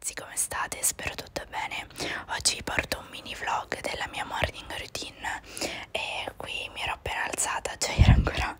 ragazzi, come state? Spero tutto bene. Oggi vi porto un mini vlog della mia morning routine e qui mi ero appena alzata, cioè ero ancora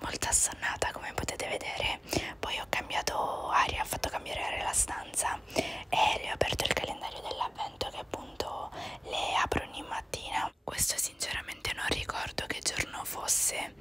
molto assonnata come potete vedere. Poi ho cambiato aria, ho fatto cambiare aria alla stanza e le ho aperto il calendario dell'avvento che appunto le apro ogni mattina. Questo sinceramente non ricordo che giorno fosse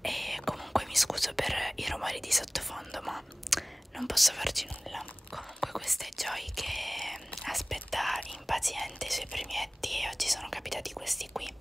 e comunque mi scuso per i rumori di sottofondo ma non posso farci nulla. Comunque questa è Joy che aspetta impaziente i suoi premietti e oggi sono capitati questi qui.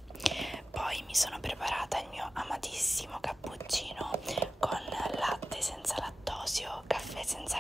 Poi mi sono preparata il mio amatissimo cappuccino con latte senza lattosio, caffè senza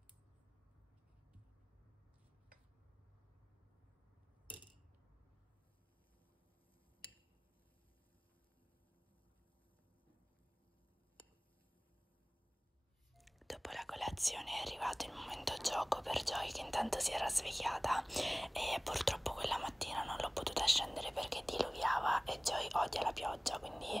colazione è arrivato il momento gioco per Joy che intanto si era svegliata e purtroppo quella mattina non l'ho potuta scendere perché diluviava e Joy odia la pioggia quindi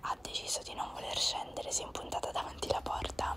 ha deciso di non voler scendere, si è impuntata davanti alla porta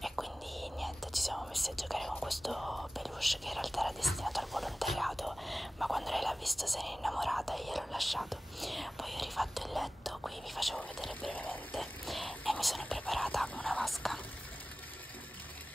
e quindi niente ci siamo messi a giocare con questo peluche che in realtà era destinato al volontariato ma quando lei l'ha visto se n'è innamorata e gliel'ho lasciato. Poi ho rifatto il letto, qui vi facevo vedere brevemente e mi sono preparata una vasca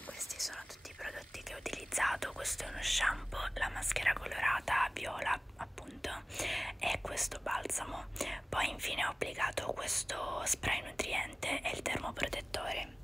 questi sono tutti i prodotti che ho utilizzato questo è uno shampoo la maschera colorata viola appunto e questo balsamo poi infine ho applicato questo spray nutriente e il termoprotettore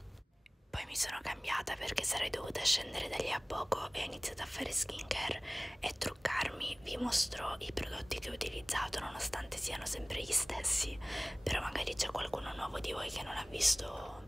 poi mi sono cambiata perché sarei dovuta scendere da lì a poco e ho iniziato a fare skincare e truccarmi vi mostro i prodotti che ho utilizzato nonostante siano sempre gli stessi però magari c'è qualcuno nuovo di voi che non ha visto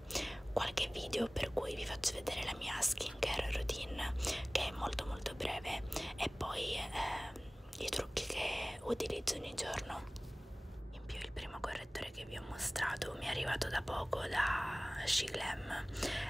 qualche video per cui vi faccio vedere la mia skincare routine che è molto molto breve e poi eh, i trucchi che utilizzo ogni giorno vi ho mostrato mi è arrivato da poco da Shiglam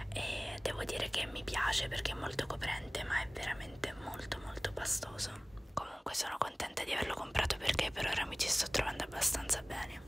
e devo dire che mi piace perché è molto coprente ma è veramente molto molto pastoso. Comunque sono contenta di averlo comprato perché per ora mi ci sto trovando abbastanza bene.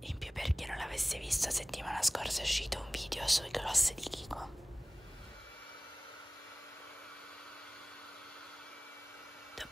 In più per chi non l'avesse visto settimana scorsa è uscito un video sui gloss di Kiko.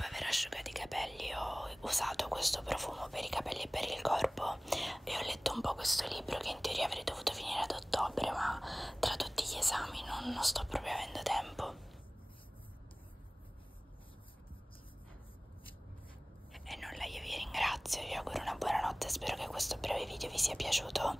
aver asciugato i capelli ho usato questo profumo per i capelli e per il corpo e ho letto un po' questo libro che in teoria avrei dovuto finire ad ottobre ma tra tutti gli esami non, non sto proprio avendo tempo. E nulla io vi ringrazio vi auguro una buonanotte, spero che questo breve video vi sia piaciuto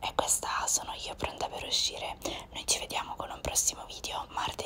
e questa sono io pronta per uscire. Noi ci vediamo con un prossimo video martedì.